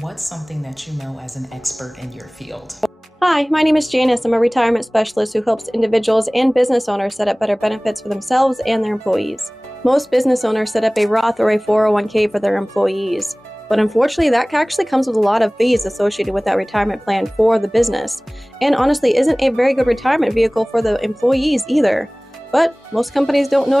what's something that you know as an expert in your field? Hi, my name is Janice. I'm a retirement specialist who helps individuals and business owners set up better benefits for themselves and their employees. Most business owners set up a Roth or a 401k for their employees. But unfortunately, that actually comes with a lot of fees associated with that retirement plan for the business, and honestly isn't a very good retirement vehicle for the employees either. But most companies don't know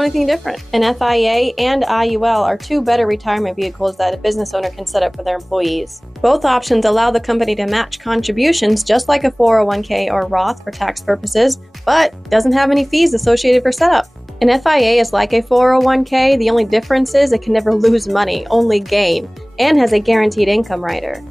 anything different. An FIA and IUL are two better retirement vehicles that a business owner can set up for their employees. Both options allow the company to match contributions just like a 401k or Roth for tax purposes, but doesn't have any fees associated for setup. An FIA is like a 401k, the only difference is it can never lose money, only gain, and has a guaranteed income rider.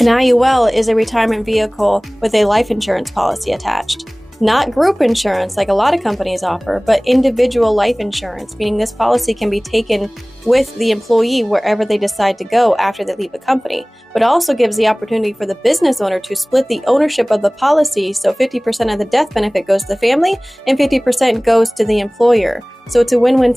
An IUL is a retirement vehicle with a life insurance policy attached. Not group insurance like a lot of companies offer, but individual life insurance, meaning this policy can be taken with the employee wherever they decide to go after they leave the company, but also gives the opportunity for the business owner to split the ownership of the policy so 50% of the death benefit goes to the family and 50% goes to the employer. So it's a win win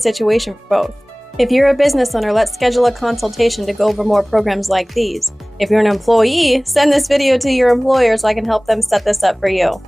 situation for both. If you're a business owner, let's schedule a consultation to go over more programs like these. If you're an employee, send this video to your employer so I can help them set this up for you.